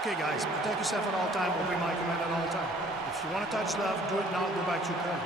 Okay, guys, protect yourself at all time. Obey my command at all time. If you want to touch left, do it now. Go back to your corner.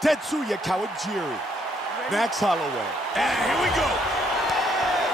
Tetsuya Kawajiri. Max Holloway. And here we go.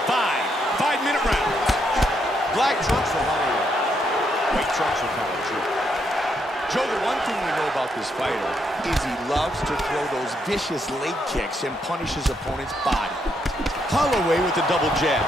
Five. Five-minute round. Black trunks for Holloway. White trunks for Kawajiri. Joe, the one thing we know about this fighter is he loves to throw those vicious leg kicks and punish his opponent's body. Holloway with the double jab.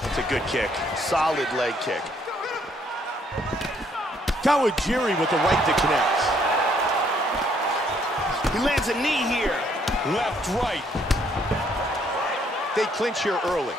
That's a good kick. Solid leg kick. Kawajiri with the right that connects. He lands a knee here. Left, right. They clinch here early.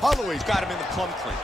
Holloway's got him in the plum clinch.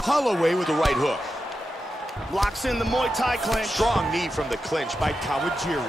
Holloway with the right hook. Locks in the Muay Thai clinch. Strong knee from the clinch by Kawajiri.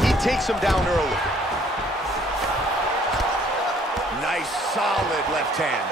He takes him down early. Nice, solid left hand.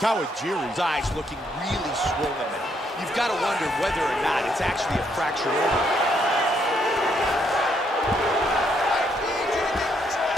Kawajiri's eyes looking really swollen. You've got to wonder whether or not it's actually a fractured orbital.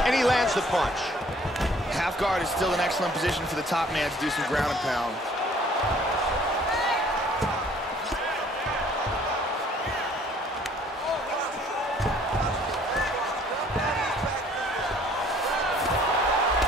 And he lands the punch. Half guard is still an excellent position for the top man to do some ground and pound.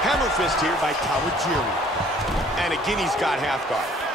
Hammer fist here by Kawajiri. And again, he's got half guard.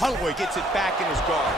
Holloway gets it back in his guard.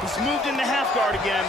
He's moved into half guard again.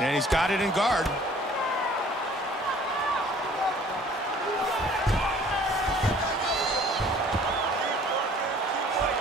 And he's got it in guard.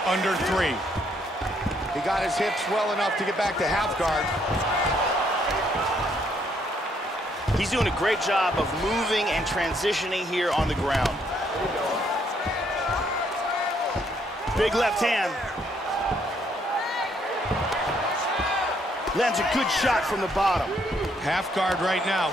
Under three. He got his hips well enough to get back to half guard. He's doing a great job of moving and transitioning here on the ground. Big left hand. Lands a good shot from the bottom. Half guard right now.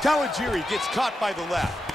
Kawajiri gets caught by the left.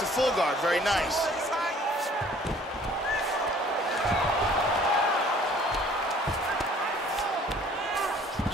To full guard, very nice.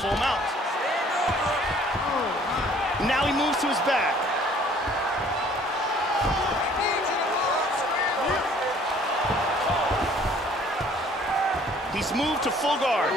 Full mount. Now he moves to his back. He's moved to full guard.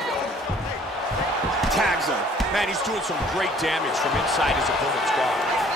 Tags him. Man, he's doing some great damage from inside his opponent's guard.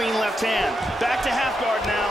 Clean left hand. Back to half guard now.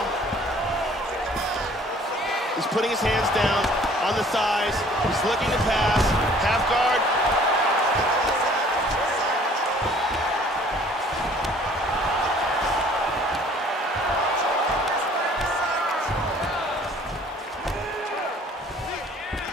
He's putting his hands down on the thighs. He's looking to pass. Half guard.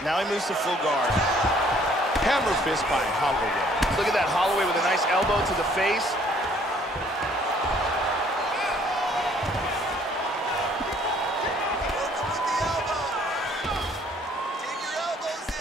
Now he moves to full guard. Hammer fist by Holloway. Look at that Holloway with a nice elbow to the face.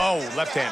Oh, left hand.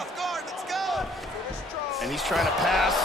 And he's trying to pass.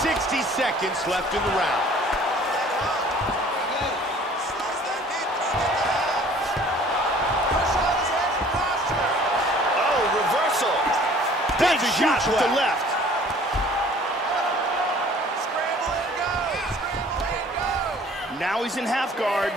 60 seconds left in the round. Oh, reversal. Big That's a shot huge with the left. Now he's in half guard.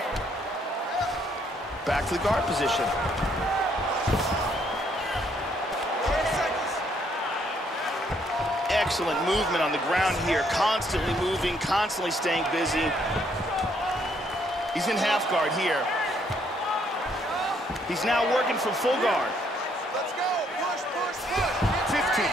Back to the guard position. Excellent movement on the ground here. Constantly moving, constantly staying busy. He's in half guard here. He's now working from full guard. 15.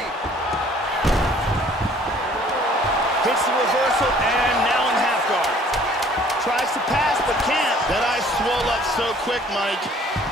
Hits the reversal, and now in half guard. Tries to pass, but can't. That eye swelled up so quick, Mike.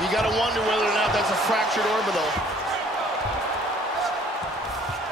You got to wonder whether or not that's a fractured orbital.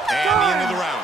And the end of the round.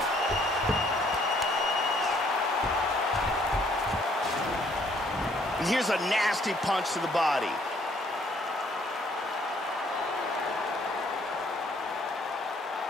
A nasty punch to the body.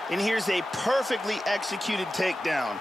And here's a perfectly executed takedown.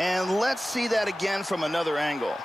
And let's see that again from another angle.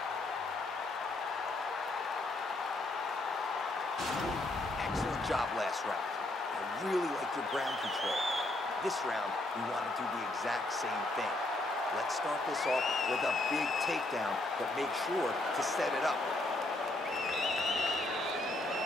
Excellent job last round. I really like your ground control. This round, we want to do the exact same thing. Let's start this off with a big takedown, but make sure to set it up.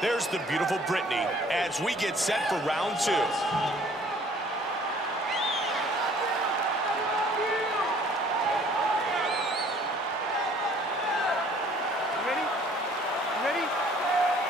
There's the beautiful Brittney as we get set for round two.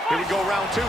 Here we go, round two.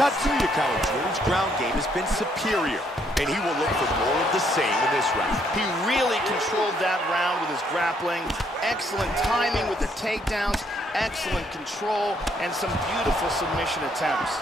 Tetsuya Kawajiri's ground game has been superior, and he will look for more of the same in this round. He really controlled that round with his grappling. Excellent timing with the takedowns, excellent control, and some beautiful submission attempts.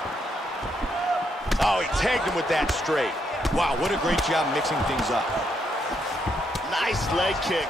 Oh, he tagged him with that straight. Wow, what a great job mixing things up. Nice leg kick.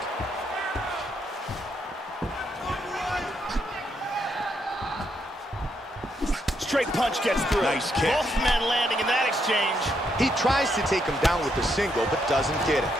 Straight punch gets through. Nice kick. Both men landing in that exchange. He tries to take him down with the single, but doesn't get it.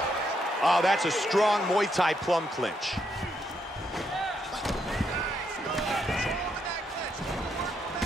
Oh, that's a strong Muay Thai plum clinch.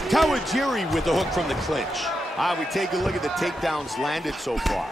Kawajiri with the hook from the clinch. Ah, we take a look at the takedowns landed so far.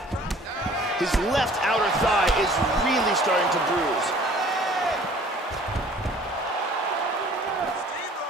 His left outer thigh is really starting to bruise.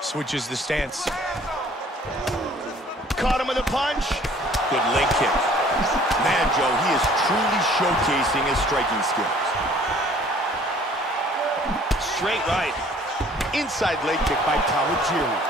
Switches the stance. Caught him with a punch. Good leg kick. Man, Joe, he is truly showcasing his striking skills. Straight right. Inside leg kick by Kawajiri.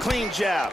Clean jab.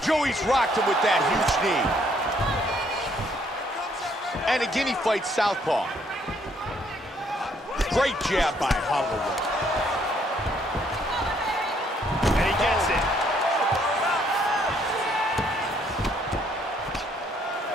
Joey's rocked him with that huge knee. And again, he fights southpaw. Great jab by Holloway. And he gets it.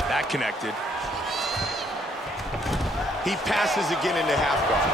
That connected. He passes again into half guard.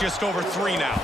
Just over three now.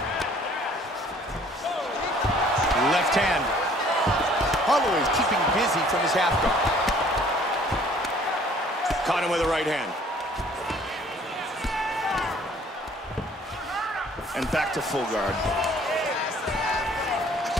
Left hand. Holloway's keeping busy from his half guard. Caught him with a right hand. And back to full guard.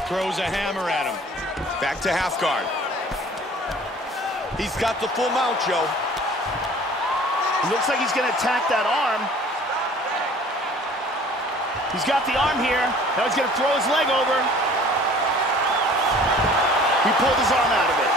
Throws a hammer at him. Back to half guard. He's got the full mount, Joe. Looks like he's going to attack that arm. He's got the arm here. Now he's going to throw his leg over. He pulled his arm out of it.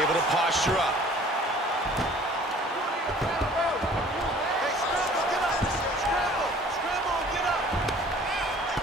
Able to posture up.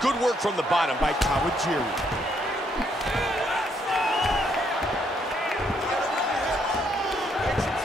Good work from the bottom by Kawajiri.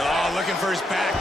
Oh, looking for his back.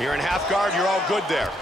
Here in half guard, you're all good there.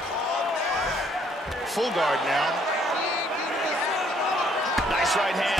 Full guard now. Nice right hand.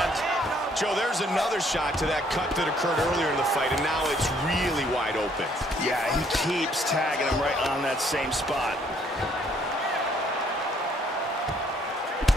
Joe, there's another shot to that cut that occurred earlier in the fight, and now it's really wide open. Yeah, he keeps tagging him right on that same spot.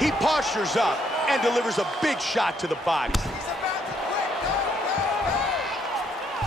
He postures up and delivers a big shot to the body.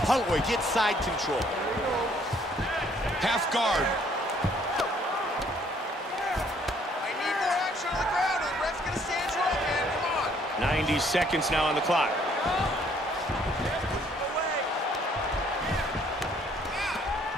Holloway gets side control. Half guard. 90 seconds now on the clock.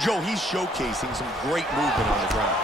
Joe, he's showcasing some great movement on the ground.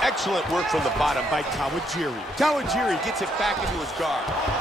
Excellent work from the bottom by Kawajiri. Kawajiri gets it back into his guard.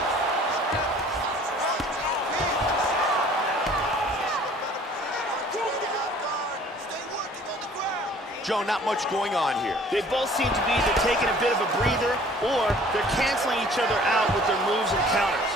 Joe, not much going on here. They both seem to be either taking a bit of a breather or they're canceling each other out with their moves and counters.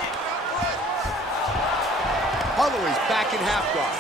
Holloway's back in half guard.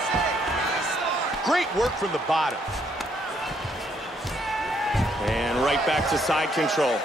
Great work from the bottom. And right back to side control.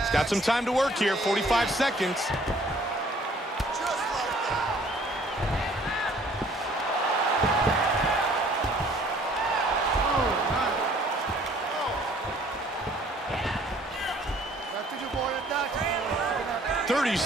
He's got some time to work here, 45 seconds.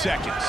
Seconds.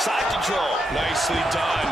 Side control. Nicely done.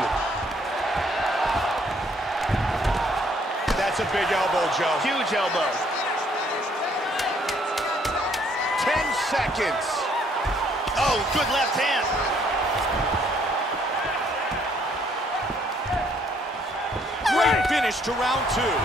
That's a big elbow, Joe. Huge elbow. 10 seconds. Oh, good left hand. Finish to round two. Right.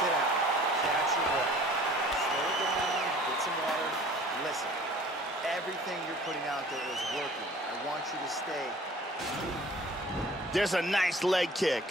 Sit down. Catch your breath. Slow it down. Get some water. Listen. Everything you're putting out there is working. I want you to stay. There's a nice leg kick.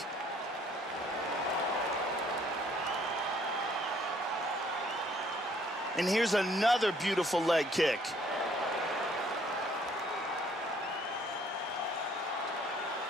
And here's another beautiful leg kick.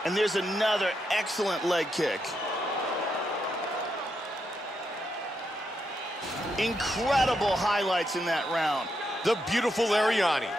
And there's another excellent leg kick. Incredible highlights in that round. The beautiful Arianny.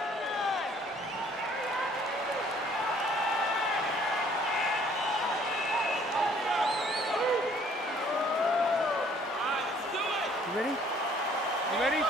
You ready? You ready?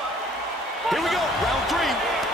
Here we go, round three.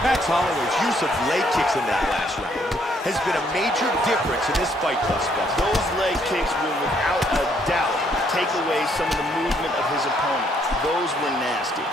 Max Holloway's use of leg kicks in that last round has been a major difference in this fight thus far. Those leg kicks will without a doubt take away some of the movement of his opponent. Those were nasty.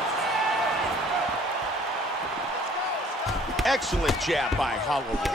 Excellent jab by Holloway.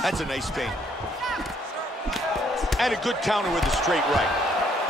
That's a nice feint. And a good counter with a straight right.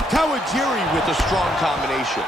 Kawajiri with a strong combination.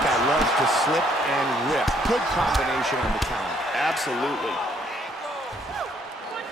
Guy loves to slip and rip. Good combination on the counter. Absolutely.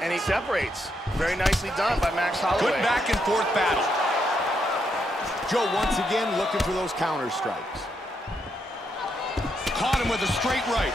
And he separates. Very nicely done by Max Holloway. Good back and forth battle. Joe once again looking for those counter strikes. Caught him with a straight right.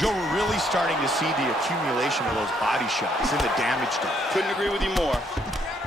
Joe, we're really starting to see the accumulation of those body shots and the damage done. Couldn't agree with you more.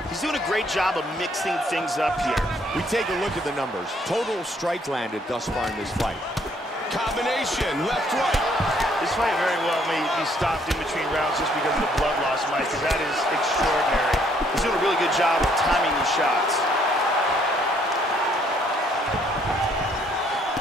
He's doing a great job of mixing things up here. We take a look at the numbers. Total strikes landed thus far in this fight. Combination, left, right. This fight very well may be stopped in between rounds just because of the blood loss, Mike, because that is extraordinary. He's doing a really good job of timing these shots.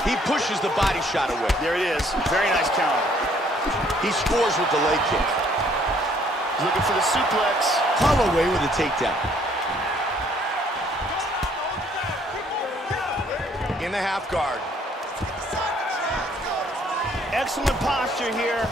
He pushes the body shot away. There it is. Very nice counter. He scores with the leg kick. He's looking for the suplex. Holloway with a takedown. In the half guard. Excellent posture here.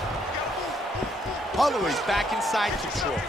Holloway's back inside control.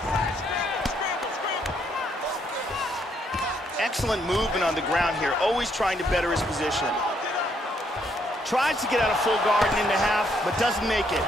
Excellent movement on the ground here, always trying to better his position. Tries to get out of full guard and into half, but doesn't make it.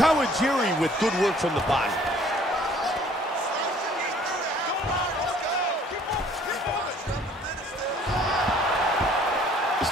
Kawajiri with good work from the body.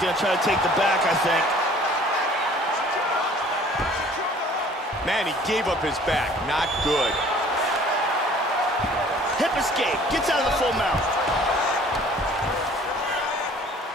He's gonna try to take the back, I think. Man, he gave up his back. Not good. Hip escape, gets out of the full mount.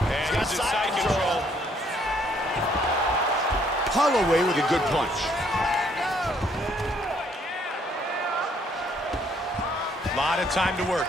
And got he's side side control. control. Holloway with a good punch. Lot of time to work.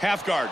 Half guard.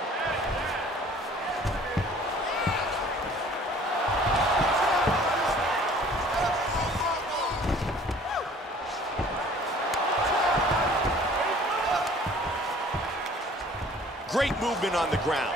Great movement on the ground.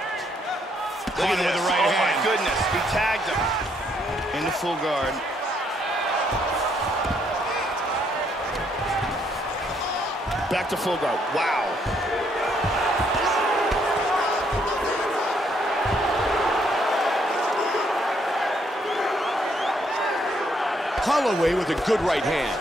Look at him with the right oh hand. my goodness, he tagged him. Into full guard. Back to full guard. Wow. Holloway with a good right hand.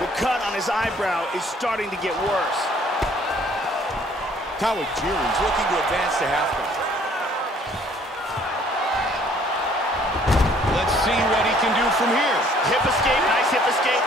The cut on his eyebrow is starting to get worse. Kawajiri's looking to advance to half guard. Let's see what he can do from here. Hip escape, nice hip escape.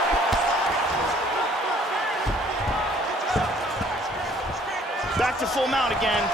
Back to full mount again.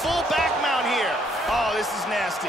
Full back mount here. Oh, this is nasty.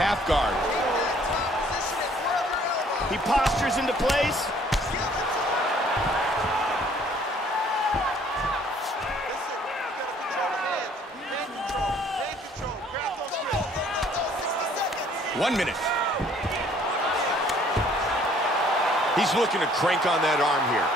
Half guard. He postures into place. One minute. He's looking to crank on that arm here.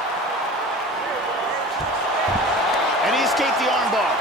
And he escaped the armbar.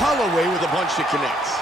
Holloway with a punch that connects.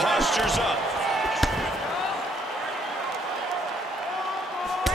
Postures up.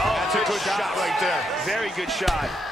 That's a good shot right there. Very good shot.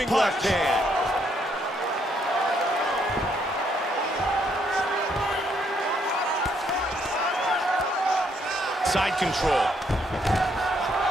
Damaging left, left hand. Side control.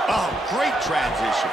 Oh, great transition.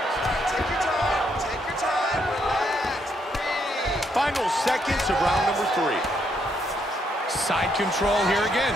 Take your time. Take your time. Relax. Breathe. Final seconds of round number three. Side control here again.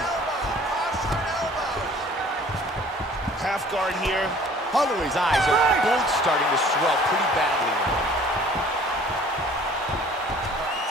Half guard here. Holloway's eyes are both starting to swell pretty badly. now.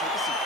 Take a seat.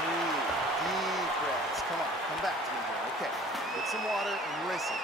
Breathe. Deep breaths. Come on. Come back to me here. Okay. Get some water and listen.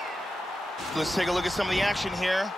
Let's take a look at some of the action here.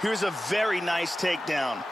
Here's a very nice takedown.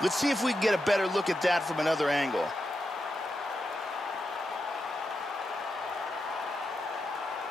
Let's see if we can get a better look at that from another angle.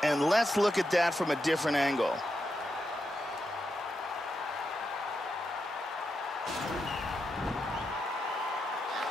And let's look at that from a different angle.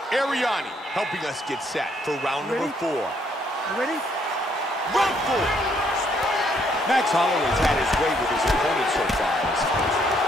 Arianny helping us get set for round number four. Ready? For it! Max Holloway's had his way with his opponent so far.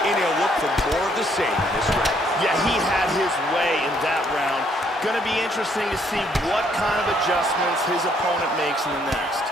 And he'll look for more of the same in this round. Yeah, he had his way in that round. Going to be interesting to see what kind of adjustments his opponent makes in the next.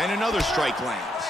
And another strike lands.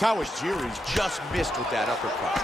Kawajiri's just missed with that uppercut.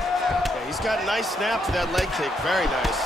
Yeah, he's got a nice snap to that leg kick. Very nice.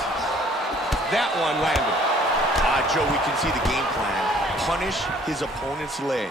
That one landed. Ah, Joe, we can see the game plan. Punish his opponent's leg.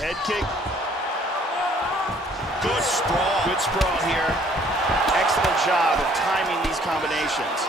Head kick. Good sprawl. Good sprawl here. Excellent job of timing these combinations.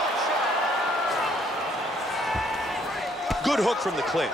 Good hook from the clinch.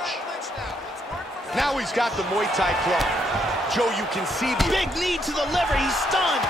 Now he's got the Muay Thai club. Joe, you can see the... Big knee to the liver. He's stunned.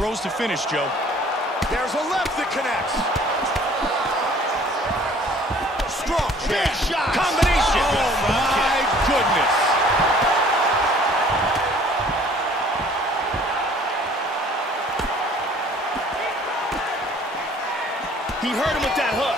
Throws to finish, Joe. There's a left that connects. Strong Big shot. Combination. Oh, my goodness. He hurt him with that hook.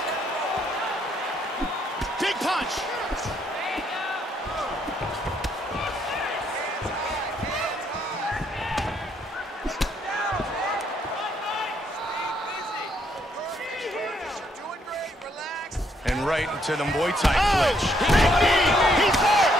And right into the Muay Thai Oh, clinch. big knee. He's hurt.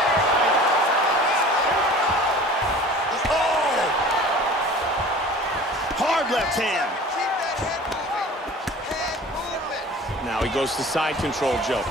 Hard left hand. Keep that head moving. Head movement. Now he goes to side control, Joe.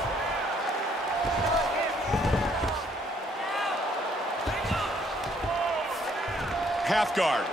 Half guard.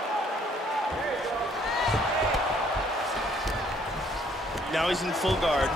Now he's in full guard.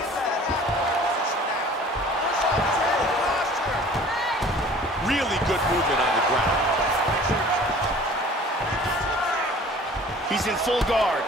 Really good movement on the ground. He's in full guard.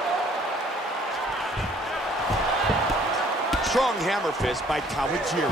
Strong hammer fist by Kawajiri.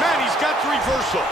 Man, he's got the reversal.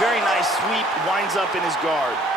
Very nice sweep, winds up in his guard.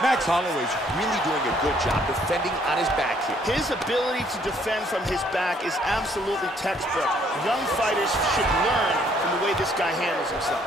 Max Holloway's really doing a good job defending on his back here. His ability to defend from his back is absolutely textbook. Young fighters should learn from the way this guy handles himself.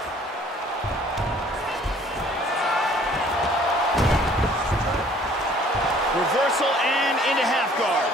Reversal and into half guard.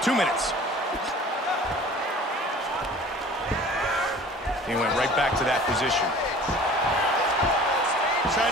Two minutes. He went right back to that position.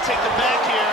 To take the back here.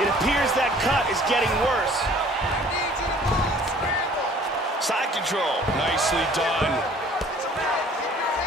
It appears that cut is getting worse. Side control. Nicely done.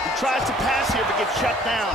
He tries to pass here but gets shut down.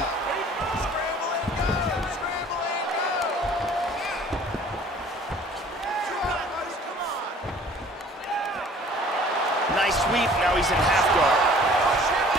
Nice sweep. Now he's in half guard.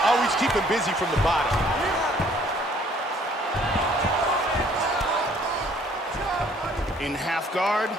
Always keep him busy from the bottom. In half guard.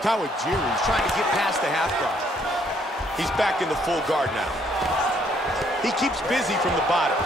Kawajiri's trying to get past the half guard. He's back in the full guard now. He keeps busy from the bottom.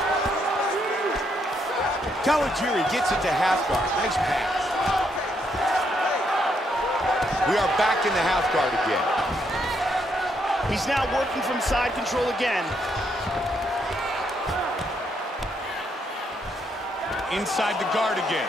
Kawajiri gets it to half guard. Nice pass. We are back in the half guard again. He's now working from side control again. Inside the guard again.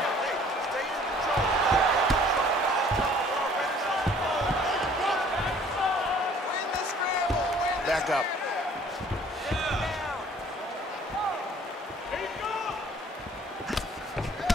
Back up.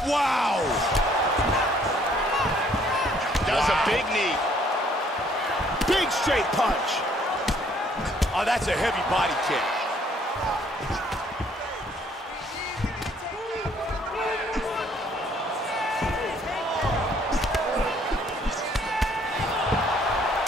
Wow! Does a big knee. Big straight punch. Oh, that's a heavy body kick.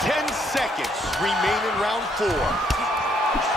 Ten seconds remain in round four.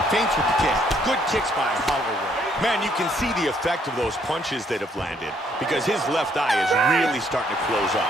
Feints with the kick. Good kicks by Holloway. Man, you can see the effect of those punches that have landed because his left eye is really starting to close up.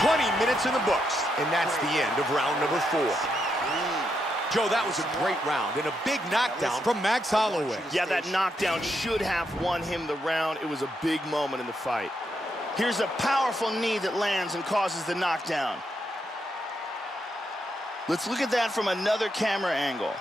20 minutes in the books, and that's the end of round number four. Joe, that was a great round and a big knockdown from Max Holloway. Yeah, that knockdown should have won him the round. It was a big moment in the fight. Here's a powerful knee that lands and causes the knockdown. Let's look at that from another camera angle.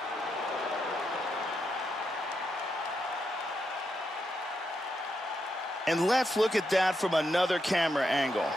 And let's look at that from another camera angle.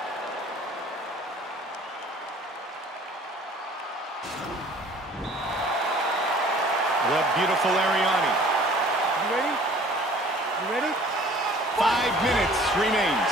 What beautiful Arianny. You ready? You ready? Five minutes remains.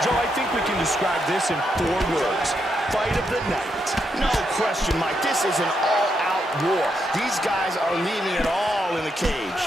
Joe, I think we can describe this in four words. Fight of the night. No question, Mike. This is an all-out war. These guys are leaving it all in the cage.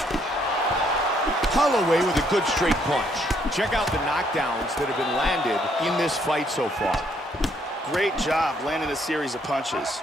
Holloway with a good straight punch. Check out the knockdowns that have been landed in this fight so far. Great job landing a series of punches.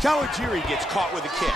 Kawajiri gets caught with a kick.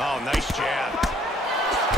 Oh, nice jab.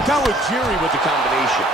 Kawajiri with the combination.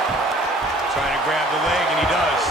Trying to grab the leg, and he does.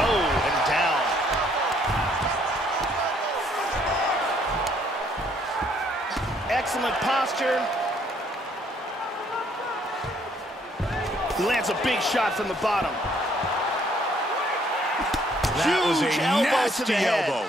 Oh, and down. Excellent posture. He lands a big shot from the bottom. That was a Huge elbow to nasty elbow.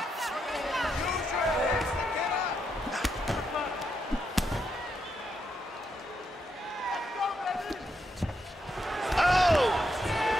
Oh!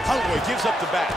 Holloway gives up the back.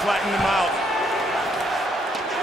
Flatten him out.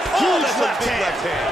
Oh, Huge that's left a big hand. left hand.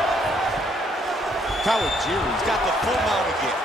Kawajiri's got the full mount again.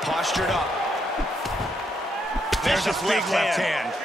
Postured up. There's a big left left hand. hand.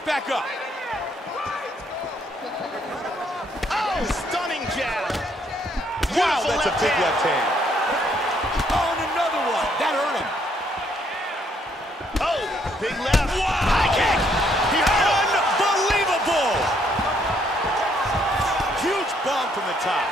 Wow, back up. Oh, stunning jab. Wow, that's a big left hand. Oh, and another one. That hurt him. Oh, big left. High kick. He. Unbelievable! Huge bomb from the top.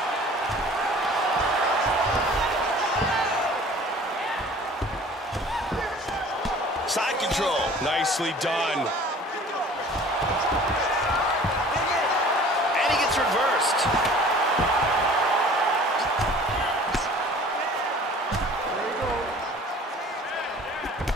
Side control. Nicely done.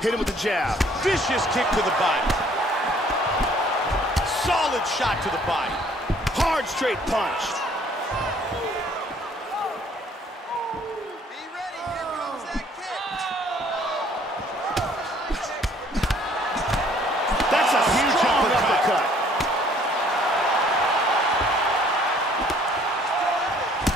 Hit him with a jab. Vicious kick to the body. Solid shot to the body. Hard straight punch.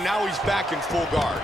And now he's back in full guard.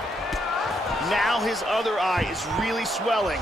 Now his other eye is really swelling.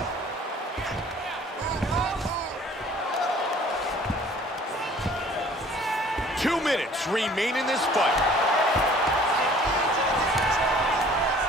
Two minutes remain in this fight.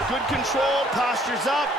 Good control. Postures up.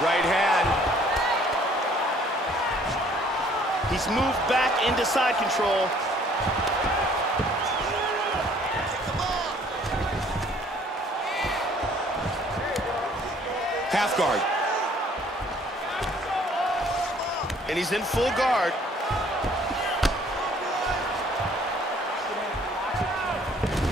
Right hand. He's moved back into side control. Half guard. And he's in full guard.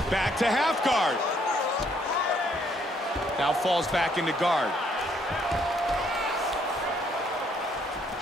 Back to half guard. Now falls back into guard.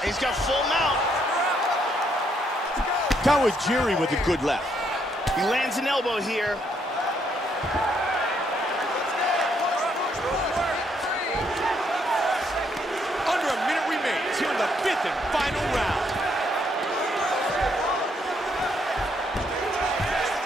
He's got full mount. Kawajiri with a good left. He lands an elbow here. Under a minute remains here in the fifth and final round.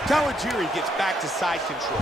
Kawajiri gets back to side control.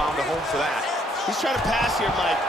Found a home for that. He's trying to pass here, Mike.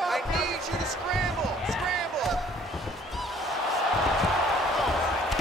I need you to scramble. Scramble.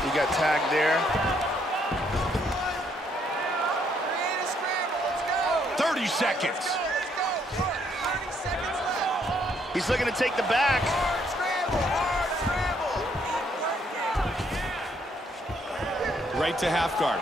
He got tagged there. Create a scramble. Let's go. 30 seconds. Let's go. Short. 30 seconds left. He's looking to take the back. Right to half guard.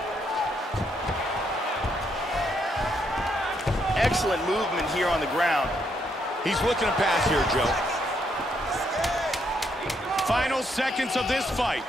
Excellent movement here on the ground. He's looking to pass here, Joe. Final seconds of this fight.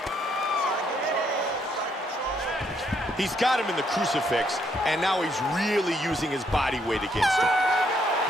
He's got him in the crucifix, and now he's really using his body weight against him.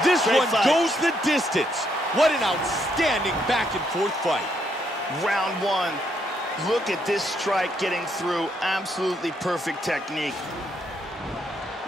This Great one fight. goes the distance. What an outstanding back and forth fight. Round one. Look at this strike getting through. Absolutely perfect technique.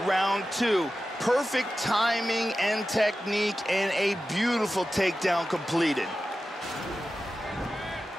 Round two. Perfect timing and technique and a beautiful takedown completed.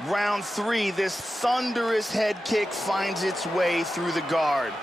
Round three, this thunderous head kick finds its way through the guard.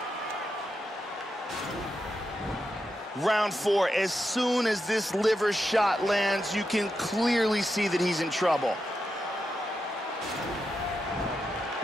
Round four, as soon as this liver shot lands, you can clearly see that he's in trouble.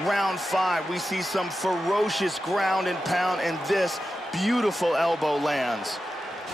Round five, we see some ferocious ground and pound, and this beautiful elbow lands.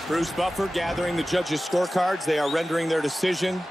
Bruce Buffer gathering the judges' scorecards. They are rendering their decision.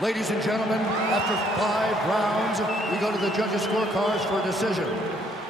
Ladies and gentlemen, after five rounds, we go to the judges' scorecards for a decision.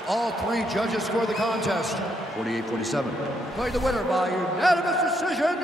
All three judges score the contest. 48-47. Going the winner by unanimous decision,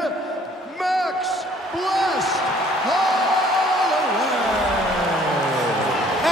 Max Blessed Holloway.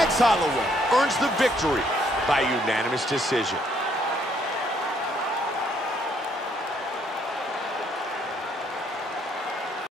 Max Holloway earns the victory by unanimous decision.